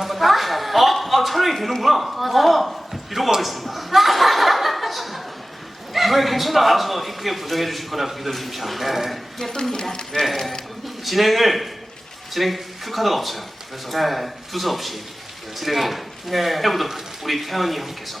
한번 딱. 아, 아 촬영이 되는구나. 맞아. 어, 이러고 하겠습니다. 이번엔 괜찮아. 나와서 이쁘게 보정해 주실 거라 믿어주십시오. 네. 예쁩니다. 네. 진행을 진행 큐 카드가 없어요. 그래서 네. 두서 없이 진행을 네. 해보도록 하죠. 우리 태연이 형께서.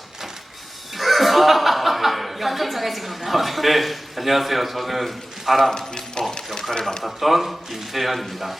아, 방금 정해진 건가요? 예. 네, 안녕하세요. 저는 바람 위스퍼 역할을 맡았던 김태현입니다.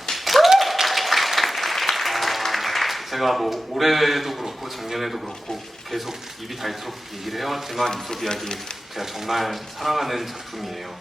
아, 제가 뭐 올해도 그렇고 작년에도 그렇고 계속 입이 닳도록 얘기를 해왔지만 이야기 제가 정말 사랑하는 작품이에요.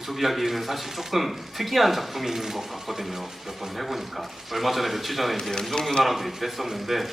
이솝 이야기는 사실 조금 특이한 작품인 것 같거든요. 몇번 해보니까 얼마 전에 며칠 전에 이제 연정 누나랑도 얘기를 했었는데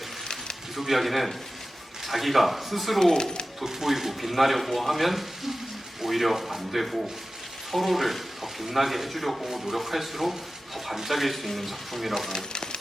이솝 이야기는 자기가 스스로 돋보이고 빛나려고 하면 오히려 안 되고 서로를 더 빛나게 해주려고 노력할수록 더 반짝일 수 있는 작품이라고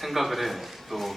생각을 해요. 또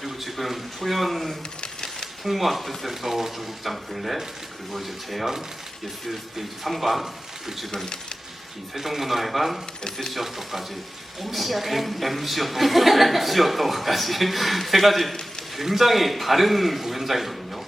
그리고 지금 소연 풍무 아트센터 중국장 블랙 그리고 이제 재현 예스 스테이지 3관 그리고 지금 이 세종문화회관 SC였던까지 MC였던 MC였던 MC였던 것까지 세 가지 굉장히 다른 공연장이거든요.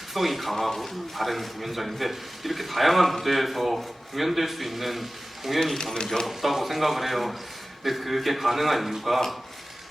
특성이 강하고 음. 다른 공연장인데 이렇게 다양한 무대에서 공연될 수 있는 공연이 저는 몇 없다고 생각을 해요. 근데 그게 가능한 이유가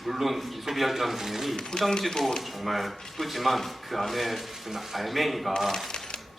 물론 이솝이야기라는 공연이 포장지도 정말 예쁘지만 그 안에 든 알맹이가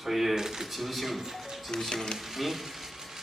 저희의 그 진심 진심이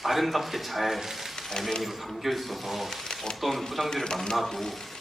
아름답게 잘 알맹이로 담겨 있어서 어떤 포장지를 만나도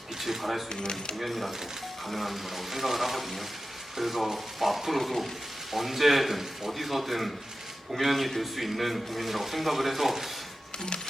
빛을 발할 수 있는 공연이라서 가능한 거라고 생각을 하거든요. 그래서 뭐 앞으로도 언제든 어디서든 공연이 될 수 있는 공연이라고 생각을 해서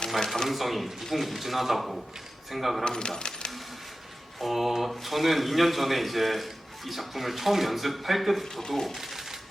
정말 가능성이 무궁무진하다고 생각을 합니다. 어, 저는 2년 전에 이제 이 작품을 처음 연습할 때부터도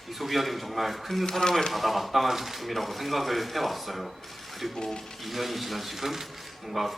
이솝이야기는 정말 큰 사랑을 받아 마땅한 작품이라고 생각을 해왔어요. 그리고 2년이 지난 지금 뭔가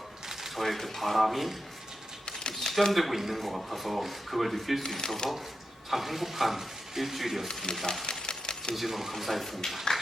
저의 그 바람이 실현되고 있는 것 같아서 그걸 느낄 수 있어서 참 행복한 일주일이었습니다. 진심으로 감사했습니다.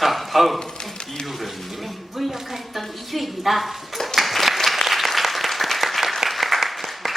자, 다음 이효 배우님. 네, 물 역할했던 이휴입니다.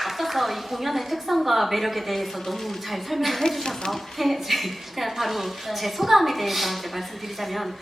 앞서서 이 공연의 특성과 매력에 대해서 너무 잘 설명을 해주셔서 이제 그냥 바로 제 소감에 대해서 이제 말씀드리자면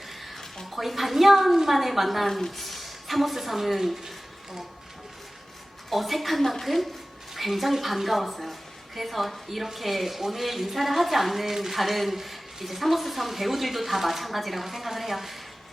어, 거의 반년 만에 만난 사모스 섬은 어, 어색한 만큼 굉장히 반가웠어요. 그래서 이렇게 오늘 인사를 하지 않는 다른 이제 사모스 섬 배우들도 다 마찬가지라고 생각을 해요.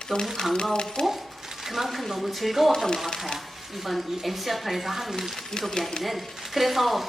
너무 반가웠고 그만큼 너무 즐거웠던 것 같아요. 이번 이 MC어터에서 하는 이독 이야기는 그래서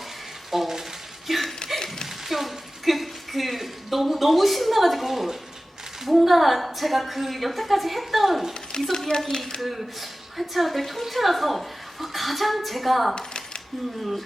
어, 어좀그 그 너무 너무 신나가지고 뭔가 제가 그 여태까지 했던 이솝 이야기 그 회차들 통틀어서 어, 가장 제가 음,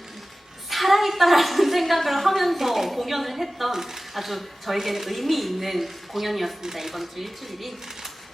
살아있다라는 생각을 하면서 공연을 했던 아주 저에게는 의미 있는 공연이었습니다 이번 주 일주일이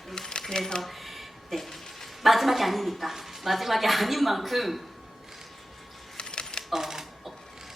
음, 그래서 네 마지막이 아니니까 마지막이 아닌 만큼 어, 어,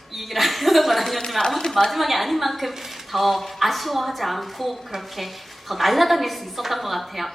이 얘기를 하려는 건 아니었지만 아무튼 마지막이 아닌 만큼 더 아쉬워하지 않고 그렇게 더 날아다닐 수 있었던 것 같아요.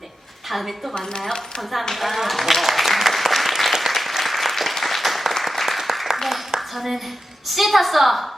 네, 다음에 또 만나요. 감사합니다. 네, 저는 시타서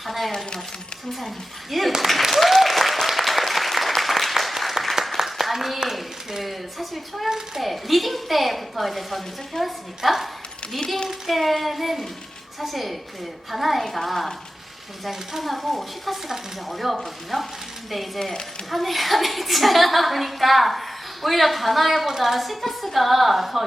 다나의 역을 맡은 송사입니다. 예. 아니 그 사실 초연 때 리딩 때부터 이제 저는 쭉 해왔으니까 리딩 때는 사실 그 다나이가 굉장히 편하고 시타스가 굉장히 어려웠거든요. 근데 이제 한 해 한해 지나다 보니까 오히려 다나이보다 시타스가 더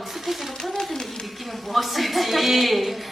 익숙해지고 편해지는 이 느낌은 무엇인지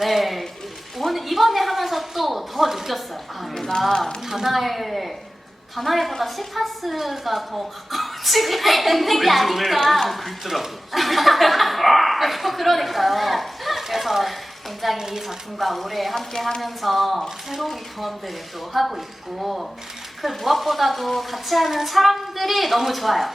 네 오늘 이번에 하면서 또 더 느꼈어요. 아 내가 다나의 다나이보다 시타스가 더 가까워지게 된게 왠지 오늘 아닐까. 엄청 긁더라고. 그러니까요. 그래서 굉장히 이 작품과 오래 함께 하면서 새로운 경험들을 또 하고 있고 그 무엇보다도 같이 하는 사람들이 너무 좋아요.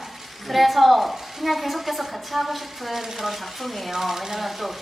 그래서 그냥 계속해서 같이 하고 싶은 그런 작품이에요. 왜냐면 또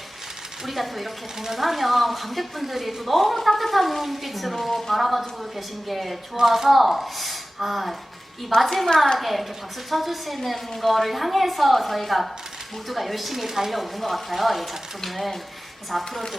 우리가 또 이렇게 공연하면 관객분들이 또 너무 따뜻한 눈빛으로 바라봐주고 계신 게 좋아서 아, 이 마지막에 이렇게 박수 쳐주시는 거를 향해서 저희가 모두가 열심히 달려오는 것 같아요. 이 작품은. 그래서 앞으로도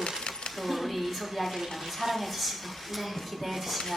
또 우리 이솝 이야기를 많이 사랑해 주시고 네, 기대해 주시면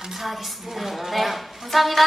감사하겠습니다. 네. 네, 감사합니다.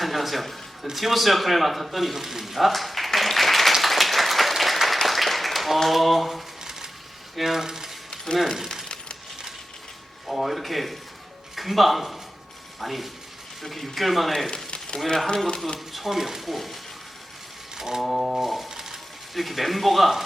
안녕하세요. 저는 티모스 역할을 맡았던 이석준입니다. 어, 그냥 저는 어, 이렇게 금방 아니 이렇게 6개월 만에 공연을 하는 것도 처음이었고 어, 이렇게 멤버가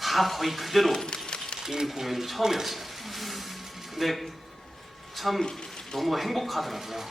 다 거의 그대로인 공연이 처음이었어요. 근데 참 너무 행복하더라고요.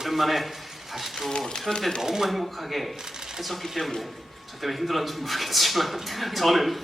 오랜만에 다시 또 초연 때 너무 행복하게 했었기 때문에 저 때문에 힘들었는지 모르겠지만 저는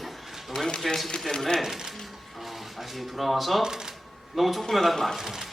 너무 행복하게 했었기 때문에 어, 다시 돌아와서 너무 조금 해가지고 아쉬워요.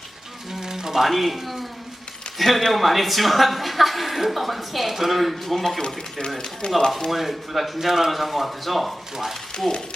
더 많이 음, 태연이 형은 많이 했지만 어떡해. 저는 두 번밖에 못했기 때문에 첫공과 막공을 둘 다 긴장을 하면서 한 것 같아서 좀 아쉽고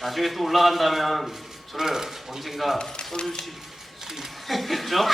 나중에 또 올라간다면 저를 언젠가 써주실 수 있겠죠?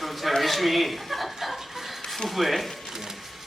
그럼 제가 열심히 추후에 네,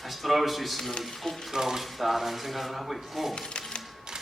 다시 돌아올 수 있으면 꼭 돌아오고 싶다라는 생각을 하고 있고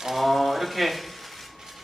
어, 이렇게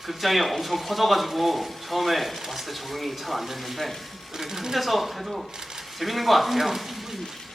극장이 엄청 커져가지고 처음에 왔을 때 적응이 참 안 됐는데 이렇게 큰 데서 해도 재밌는 것 같아요.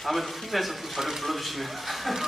다음에 또큰 데서 또 저를 불러주시면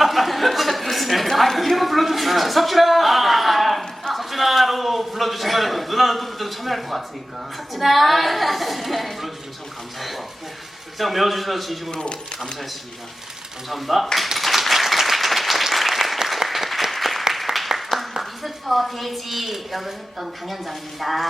아, 이름을 불러주시지. 네. 석준아! 아, 석준아로 불러주시면 누나는 또 그때도 참여할 것 같으니까 석준아. 네, 불러주시면 참 감사할 것 같고 극장 메워주셔서 진심으로 감사했습니다. 감사합니다. 미스터 돼지 역을 했던 강현정입니다.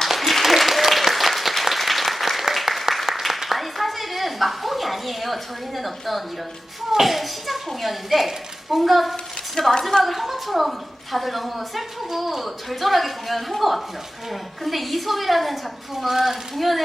아니 사실은 막공이 아니에요. 저희는 어떤 이런 투어의 시작 공연인데 뭔가 진짜 마지막을 한 것처럼 다들 너무 슬프고 절절하게 공연을 한 것 같아요. 근데 이솝이라는 작품은 공연을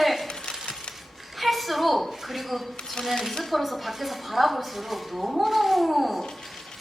그리고 저는 미스터로서 밖에서 바라볼수록 너무너무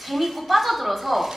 재밌고 빠져들어서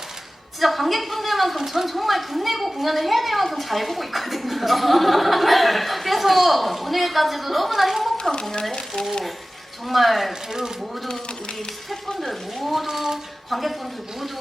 진짜 관객분들만큼 전 정말 돈 내고 공연을 해야 될 만큼 잘 보고 있거든요. 그래서 오늘까지도 너무나 행복한 공연을 했고 정말 배우 모두 우리 스태프분들 모두 관객분들 모두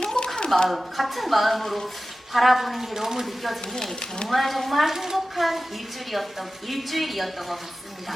행복한 마음 같은 마음으로 바라보는 게 너무 느껴지니 정말 정말 행복한 일주일이었던 일주일이었던 것 같습니다.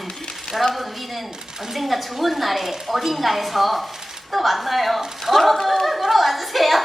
여러분 우리는 언젠가 좋은 날에 어딘가에서 또 만나요. 얼어도 보러 와주세요.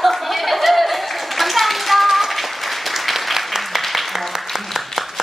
감사합니다.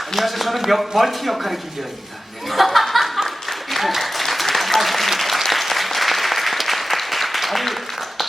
안녕하세요. 저는 역, 멀티 역할의 김대현입니다. 네. 아니,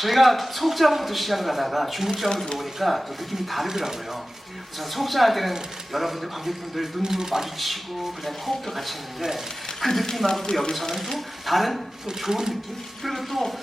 저희가 소극장부터 시작을 하다가 중국장으로 들어오니까 또 느낌이 다르더라고요. 그래서 소극장 할 때는 여러분들 관객분들 눈으로 마주치고 그다음에 호흡도 같이 했는데 그 느낌하고 또 여기서는 또 다른 또 좋은 느낌 그리고 또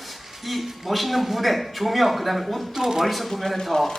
이 멋있는 무대 조명 그 다음에 옷도 멀리서 보면은 더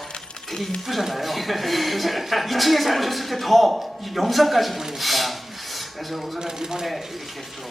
되게 이쁘잖아요. 그래서 2층에서 보셨을 때 더 영상까지 보니까 그래서 우선은 이번에 이렇게 또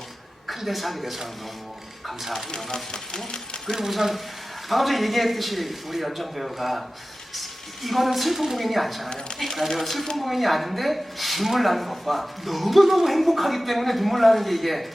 큰 데서 하게 돼서 너무 감사하고 영광스럽고 그리고 우선 방금 전에 얘기했듯이 우리 연정 배우가 이거는 슬픈 공연이 아니잖아요. 그러니까 슬픈 공연이 아닌데 눈물 나는 것과 너무너무 행복하기 때문에 눈물 나는 게 이게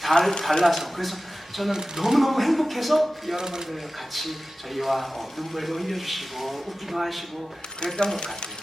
달, 달라서 그래서 저는 너무너무 행복해서 여러분들 같이 저희와 어, 눈물도 흘려주시고 웃기도 하시고 그랬던 것 같아요.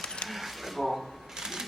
그리고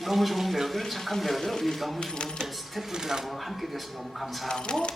너무 좋은 배우들, 착한 배우들, 우리 너무 좋은 스태프들하고 함께 돼서 너무 감사하고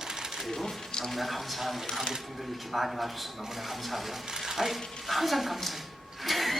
그리고 너무나 우리 관객분들 이렇게 많이 와주셔서 너무나 감사하고요. 아니 항상 감사해요.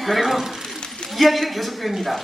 그리고 이야기는 계속됩니다.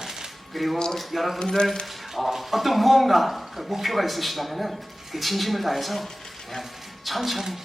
그리고 여러분들 어, 떤 무언가 그 목표가 있으시다면은 그 진심을 다해서 그냥 천천히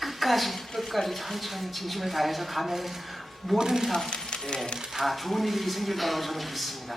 끝까지 끝까지 천천히 진심을 다해서 가면 뭐든 다, 예, 다 좋은 일이 생길 거라고 저는 믿습니다.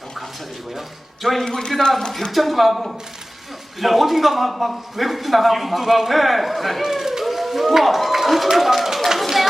너무 감사드리고요. 저희 이거 이러다가 막 백장도 가고 그죠? 뭐 어딘가 막, 막 외국도 나가고 미국도 막, 가고. 네. 우와 어디로 가? 보세요.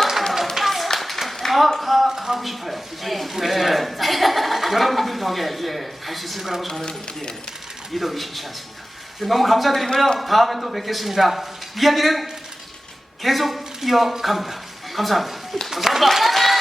가, 가, 가고 싶어요. 네. 네. 여러분들 덕에 예, 갈 수 있을 거라고 저는 예, 믿어 의심치 않습니다. 너무 감사드리고요. 다음에 또 뵙겠습니다. 이야기는 계속 이어갑니다. 감사합니다. 감사합니다.